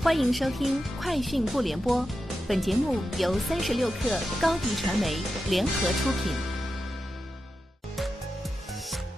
欢迎收听《快讯不联播》，本节目由三十六克高低传媒联合出品。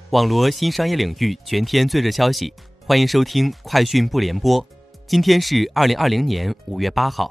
网罗新商业领域全天最热消息，欢迎收听《快讯不联播》。今天是二零二零年五月八号。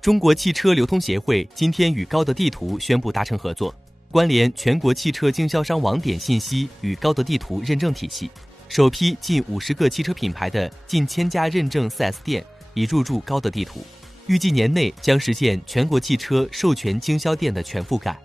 中国汽车流通协会今天与高德地图宣布达成合作，关联全国汽车经销商网点信息与高德地图认证体系。首批近五十个汽车品牌的近千家认证 4S 店已入驻高德地图，预计年内将实现全国汽车授权经销店的全覆盖。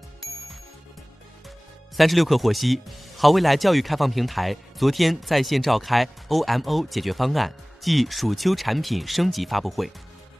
三十六氪获悉，好未来教育开放平台昨天在线召开 OMO 解决方案暨暑秋产品升级发布会，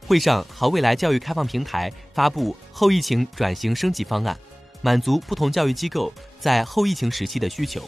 会上好未来教育开放平台发布后疫情转型升级方案，满足不同教育机构在后疫情时期的需求。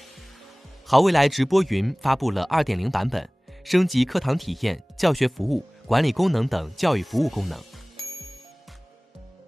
好未来直播云发布了2.0版本，升级课堂体验、教学服务、管理功能等教育服务功能。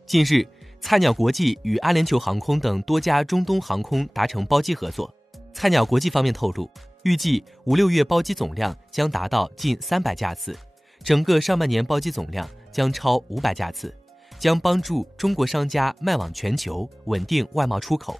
近日，菜鸟国际与阿联酋航空等多家中东航空达成包机合作。菜鸟国际方面透露，预计五六月包机总量将达到近三百架次，整个上半年包机总量将超五百架次，将帮助中国商家卖往全球，稳定外贸出口。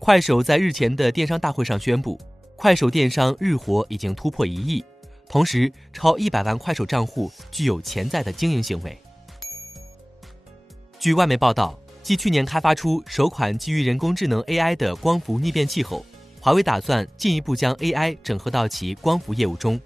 快手在日前的电商大会上宣布，快手电商日活已经突破一亿，同时超一百万快手账户具有潜在的经营行为。据外媒报道，继去年开发出首款基于人工智能 AI 的光伏逆变器后，华为打算进一步将 AI 整合到其光伏业务中。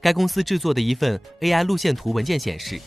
该公司制作的一份 AI 路线图文件显示，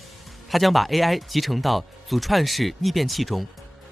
它将把 AI 集成到组串式逆变器中。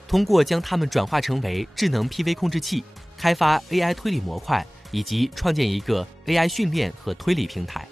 通过将它们转化成为智能 PV 控制器，开发 AI 推理模块，以及创建一个 AI 训练和推理平台。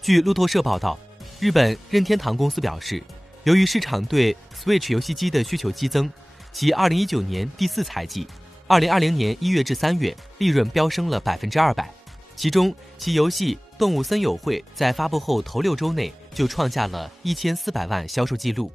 据路透社报道，日本任天堂公司表示，由于市场对 Switch 游戏机的需求激增，其2019年第四财季，2020年1月至3月利润飙升了百分之二百，其中其游戏《动物森友会》在发布后头六周内就创下了一千四百万销售记录。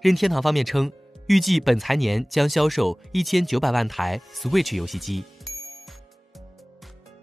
任天堂方面称，预计本财年将销售一千九百万台 Switch 游戏机。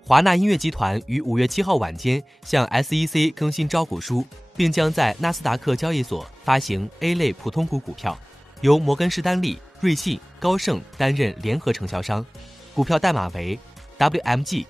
华纳音乐集团于五月七号晚间向 SEC 更新招股书，并将在纳斯达克交易所发行 A 类普通股股票，由摩根士丹利、瑞信、高盛担任联合承销商，股票代码为 WMG。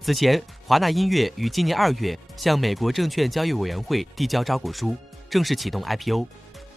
此前，华纳音乐于今年二月向美国证券交易委员会递交招股书，正式启动 IPO。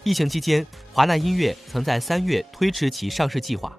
疫情期间，华纳音乐曾在三月推迟其上市计划，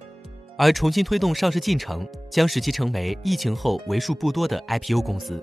而重新推动上市进程将使其成为疫情后为数不多的 IPO 公司。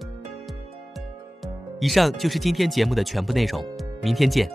以上就是今天节目的全部内容，明天见。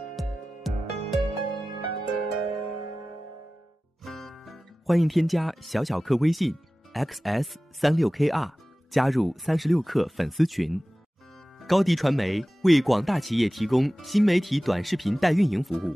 欢迎添加小小客微信 xs 三六 kr，加入三十六课粉丝群。高迪传媒为广大企业提供新媒体短视频代运营服务。